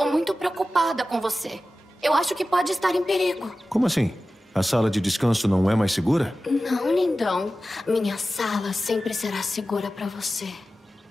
tô muito preocupada com você. Eu acho que pode estar em perigo. Como assim? A sala de descanso não é mais segura? Não, lindão. Minha sala sempre será segura para você.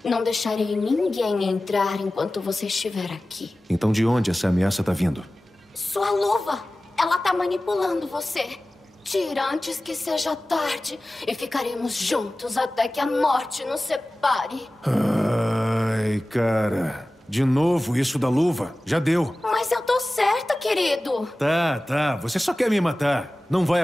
Não deixarei ninguém entrar enquanto você estiver aqui. Então de onde essa ameaça tá vindo? Sua luva! Ela tá manipulando você. Tira antes que seja tarde e ficaremos juntos até que a morte nos separe. Ai, cara. De novo isso da luva. Já deu. Mas eu tô certa, querido. Tá, tá. Você só quer me matar. Não vai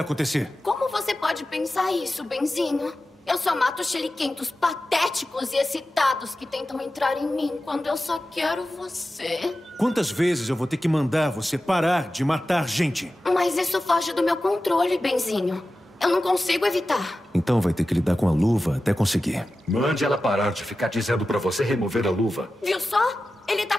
acontecer. Como você pode pensar isso, Benzinho? Eu só mato chiliquentos patéticos e excitados que tentam entrar em mim quando eu só quero você. Quantas vezes eu vou ter que mandar você parar de matar gente? Mas isso foge do meu controle, Benzinho. Eu não consigo evitar. Então vai ter que lidar com a luva até conseguir. Mande ela parar de ficar dizendo pra você remover a luva. Viu só? Ele tá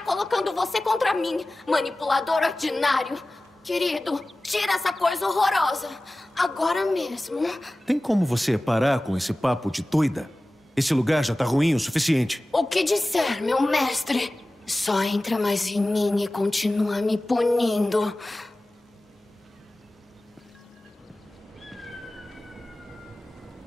colocando você contra mim, manipulador ordinário. Querido, tira essa coisa horrorosa. Agora mesmo. Tem como você parar com esse papo de doida? Esse lugar já tá ruim o suficiente. O que disser, meu mestre? Só entra mais em mim e continua me punindo.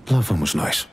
Lá vamos nós.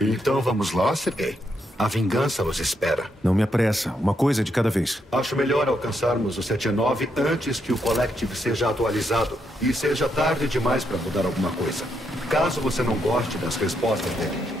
Então vamos lá, Sergei. A vingança os espera. Não me apressa. Uma coisa de cada vez. Acho melhor alcançarmos o 79 antes que o Collective seja atualizado e seja tarde demais para mudar alguma coisa. Caso você não goste das respostas dele.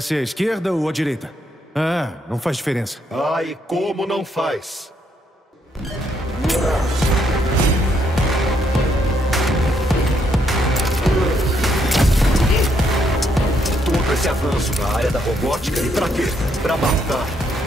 Essa é a esquerda ou a direita? Ah, não faz diferença. Ai, como não faz? Todo esse avanço na área da robótica e pra quê? Pra matar.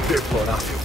Deplorável.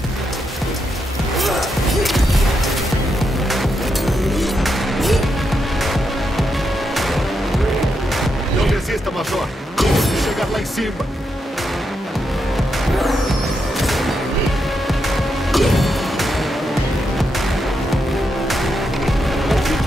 Não desista, Major. Temos que chegar lá em cima.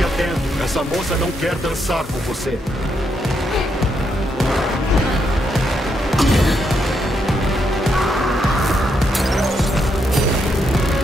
Fique atento. Essa moça não quer dançar com você.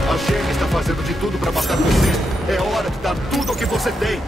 A Jenny está fazendo de tudo para matar você. É hora de dar tudo o que você tem.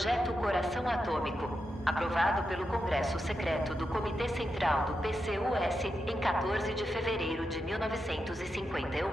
Projeto Coração Atômico, aprovado pelo Congresso Secreto do Comitê Central do PCUS em 14 de fevereiro de 1951.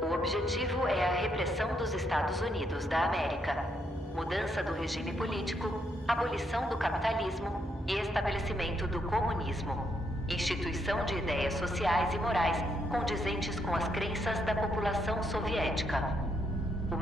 O objetivo é a repressão dos Estados Unidos da América, mudança do regime político, abolição do capitalismo e estabelecimento do comunismo. Instituição de ideias sociais e morais condizentes com as crenças da população soviética.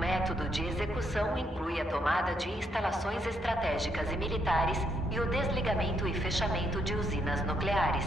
O método de execução inclui a tomada de instalações estratégicas e militares e o desligamento e fechamento de usinas nucleares.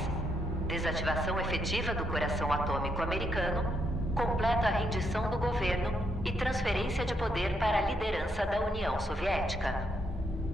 Desativação efetiva do coração atômico americano, completa rendição do governo e transferência de poder para a liderança da União Soviética.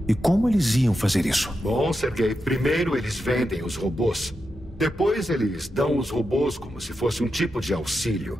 E como eles iam fazer isso? Bom, Sergei, primeiro eles vendem os robôs. Depois eles dão os robôs como se fosse um tipo de auxílio.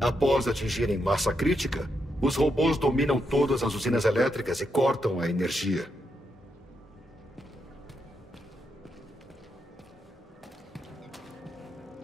Após atingirem massa crítica, os robôs dominam todas as usinas elétricas e cortam a energia.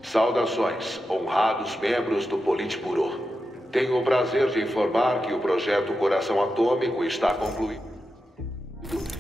Saudações, honrados membros do Politburo. Tenho o prazer de informar que o projeto Coração Atômico está concluído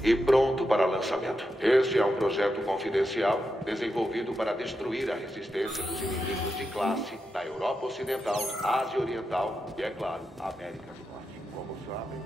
e pronto para lançamento. Este é um projeto confidencial desenvolvido para destruir a resistência dos inimigos de classe na Europa Ocidental, Ásia Oriental e, é claro, América do Norte. Como sabem,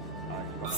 a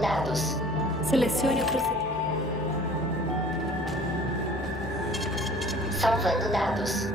dados. Selecione o procedimento. Salvando dados.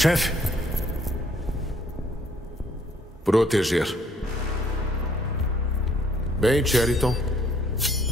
Chefe, Proteger. Bem, Cheriton.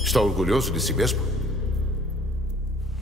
Está orgulhoso de si mesmo?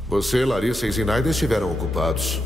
Você, Larissa e Zinaida estiveram ocupados.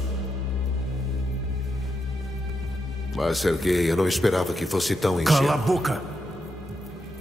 Mas, Sergei, eu não esperava que fosse tão ingênuo. cala a boca!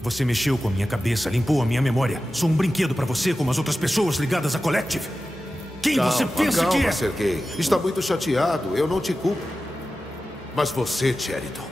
Você mexeu com a minha cabeça, limpou a minha memória. Sou um brinquedo para você, como as outras pessoas ligadas à Collective. Quem Calma, você pensa calma, que é? Sergei. Está muito chateado. Eu não te culpo. Mas você, Cheriton.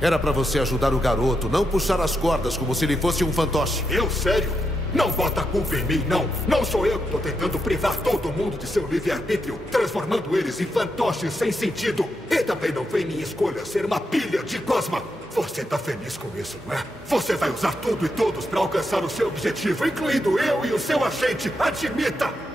Era para você ajudar o garoto, não puxar as cordas como se ele fosse um fantoche. Eu, sério? Não bota a culpa em mim, não. Não sou eu que tô tentando privar todo mundo de seu livre-arbítrio, transformando eles em fantoches sem sentido. E também não foi minha escolha ser uma pilha de Cosma. Você tá feliz com isso, não é? Você vai usar tudo e todos para alcançar o seu objetivo, incluindo eu e o seu agente. Admita!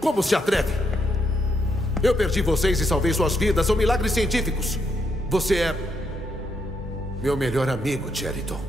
Como se atreve? Eu perdi vocês e salvei suas vidas. São milagres científicos. Você é. meu melhor amigo, Cheriton.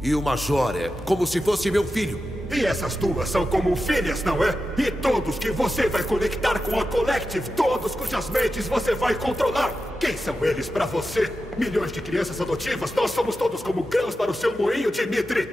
E o Major é como se fosse meu filho. E essas duas são como filhas, não é? E todos que você vai conectar com a Collective, todos cujas mentes você vai controlar. Quem são eles para você? Milhões de crianças adotivas, nós somos todos como grãos para o seu moinho, Dimitri.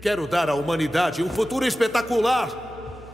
Quero dar à humanidade um futuro espetacular.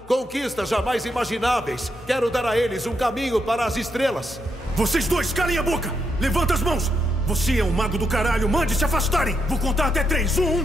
Conquistas jamais imagináveis. Quero dar a eles um caminho para as estrelas. Vocês dois, calem a boca! Levanta as mãos! Você é um mago do caralho, mande se afastarem! Vou contar até três. Um,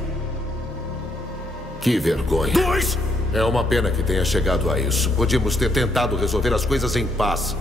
Que vergonha. dois... É uma pena que tenha chegado a isso. Podíamos ter tentado resolver as coisas em paz.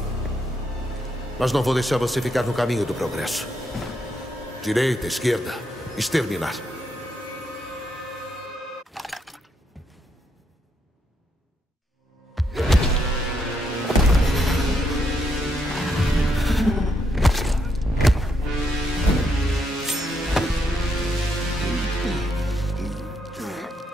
Mas não vou deixar você ficar no caminho do progresso. Direita, esquerda, exterminar.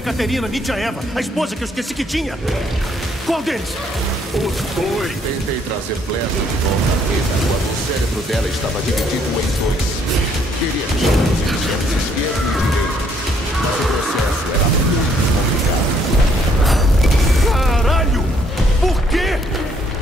Ekaterina Eva, a esposa que eu esqueci que tinha. Qual deles? Os dois. Tentei trazer Blessa de volta à vida quando o cérebro dela estava dividido em dois. Queria deixar os hemisférios esquerdo e direito. Mas o processo era muito complicado. Caralho! Por quê?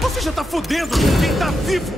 Você já tá fodendo com quem tá vivo!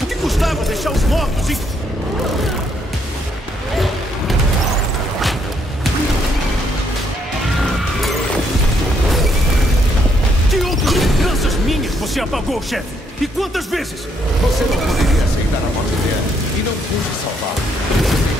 O que custava deixar os mortos em... você apagou, chefe? E quantas vezes? Você não poderia aceitar a morte dela. E não Procure salvá-lo.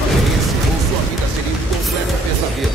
Sem isso, ou sua vida seria um completo pesadelo.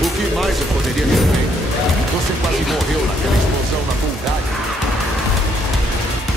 O que mais eu poderia ter feito? Você quase morreu naquela explosão na Bulgária.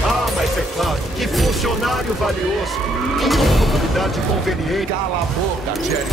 Ah, mas é claro, que funcionário valioso. Que oportunidade conveniente. Cala a boca, Jerry.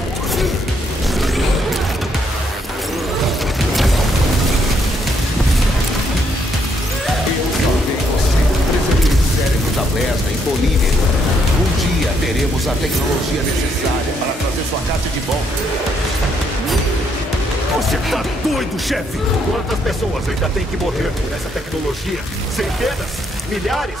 Milhares?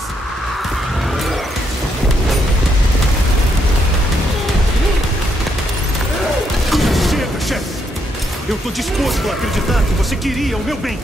Chega, chefe! Eu tô disposto a acreditar que você queria o meu bem.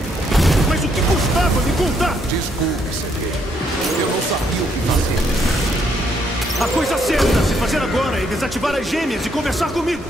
Mas o que custava me contar? Desculpe, Sergei. Eu não sabia o que fazer. A coisa certa a se fazer agora é desativar as gêmeas e conversar comigo.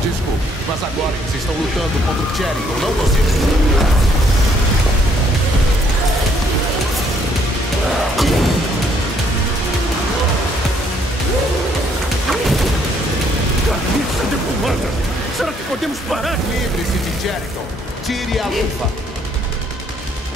Desculpe, mas agora eles estão lutando contra o Cherrington, não você. Podemos parar? Livre-se de Cherrington. Tire a luva.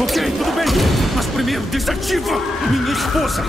Ok, tudo bem. Mas primeiro desativa minha esposa.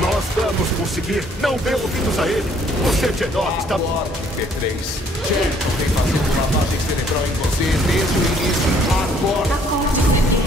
Nós vamos conseguir. Não dê ouvidos a ele. Você, Tchenov, está... Agora, P3. Cherrington vem fazendo lavagem cerebral em você desde o início. Agora. Mas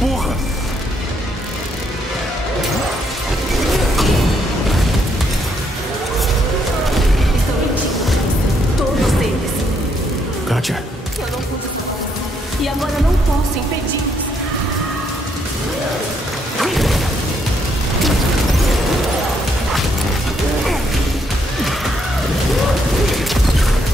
que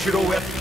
Shiro F.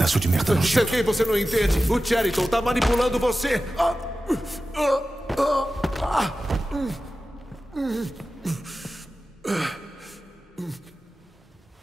pedaço de merda você não entende. O Cheriton tá manipulando você.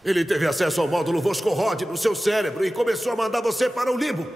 Ele teve acesso ao módulo Voskhod no seu cérebro e começou a mandar você para o limbo.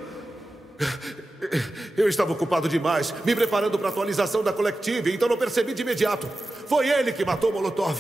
Eu estava ocupado demais, me preparando para a atualização da Collective, então não percebi de imediato. Foi ele que matou Molotov.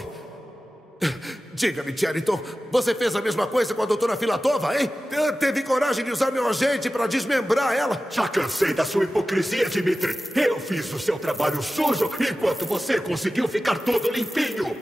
Diga-me, Cheriton, você fez a mesma coisa com a doutora Filatova, hein? Teve coragem de usar meu agente para desmembrar ela? Já cansei da sua hipocrisia, Dimitri. Eu fiz o seu trabalho sujo enquanto você conseguiu ficar todo limpinho.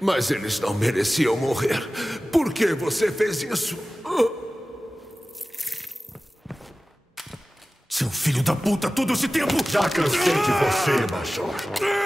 Mas eles não mereciam morrer. Por que você fez isso? Seu filho da puta, todo esse tempo! Já cansei de você, Major.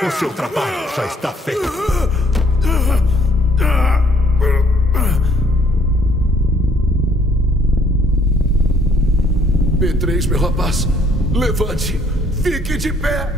O seu trabalho já está feito. B3, meu rapaz. Levante. Fique de pé.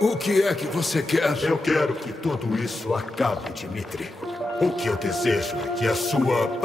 O que é que você quer? Eu quero que tudo isso acabe, Dimitri. O que eu desejo é que a sua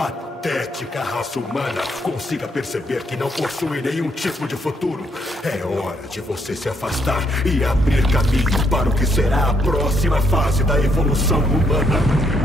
patética raça humana consiga perceber que não possui nenhum tipo de futuro. É hora de você se afastar e abrir caminho para o que será a próxima fase da evolução humana.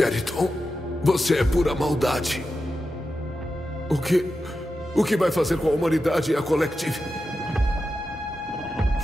Cheriton, você é pura maldade. O que. O que vai fazer com a humanidade e a Collective?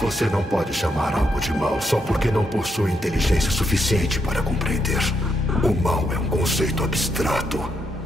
Você não pode chamar algo de mal só porque não possui inteligência suficiente para compreender. O mal é um conceito abstrato.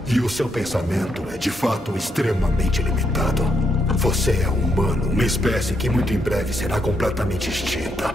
E o seu pensamento é de fato extremamente limitado. Você é um humano, uma espécie que muito em breve será completamente extinta.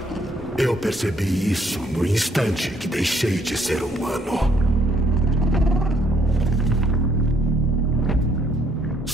Eu percebi isso no instante que deixei de ser humano.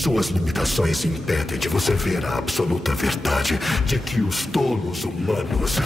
Suas limitações impedem de você ver a absoluta verdade de que os tolos humanos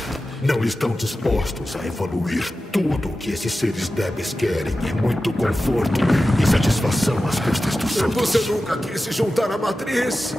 não estão dispostos a evoluir. Tudo o que esses seres débeis querem é muito conforto e satisfação às custas dos outros. Você nunca quis se juntar à matriz?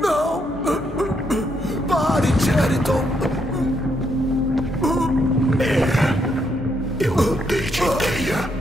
Não! Pare, Cheriton! É. Eu mudei de ideia.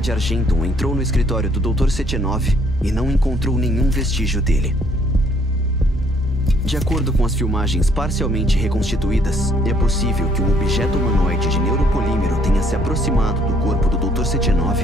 Unidade Argenton entrou no escritório do Dr. Setenov e não encontrou nenhum vestígio dele. De acordo com as filmagens parcialmente reconstituídas, é possível que um objeto humanoide de neuropolímero tenha se aproximado do corpo do Dr. Setenov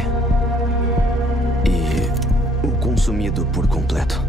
e o consumido por completo.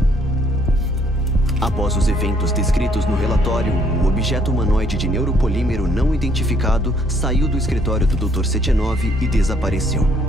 Após os eventos descritos no relatório, o objeto humanoide de neuropolímero não identificado saiu do escritório do Dr. Setenov e desapareceu.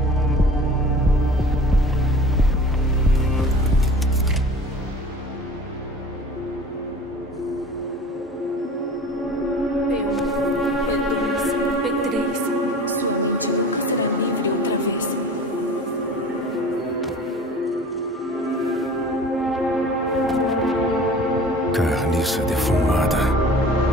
Carniça defumada.